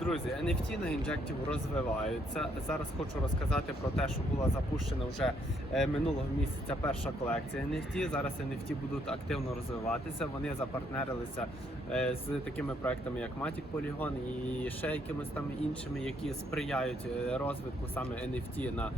Друзі, NFT на Injective розвиваються. Зараз хочу розказати про те, що була запущена вже е, минулого місяця перша колекція NFT. Зараз NFT будуть активно розвиватися. Вони запартнерилися е, з такими проектами, як Matic Polygon і ще якимись там іншими, які сприяють е, розвитку саме NFT на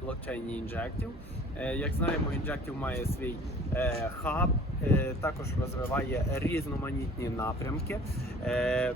блокчейні. Е, Як знаємо, Injective має свій хаб, також розвиває різноманітні напрямки, е, е,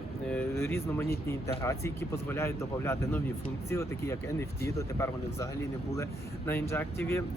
різноманітні інтеграції, які дозволяють додати нові функції, такі як NFT. Дотепер вони взагалі не були на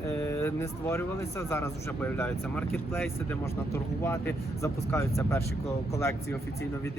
е, не створювалися. Зараз вже появляються маркетплейси, де можна торгувати. Запускаються перші колекції офіційно від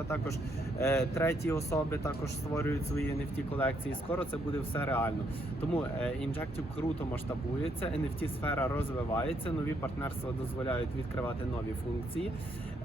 а також е, треті особи також створюють свої NFT колекції. Скоро це буде все реально. Тому е, Injective круто масштабується, NFT сфера розвивається, нові партнерства дозволяють відкривати нові функції.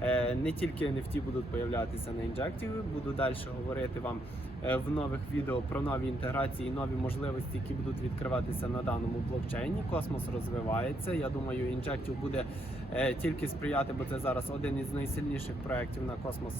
Е, Не тільки NFT будуть появлятися на Injective, буду далі говорити вам е, в нових відео про нові інтеграції, нові можливості, які будуть відкриватися на даному блокчейні. Космос розвивається. Я думаю, Injective буде е, тільки сприяти, бо це зараз один із найсильніших проєктів на Космос.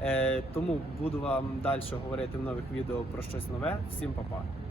Е, Тому буду вам далі говорити в нових відео про щось нове. Всім па-па!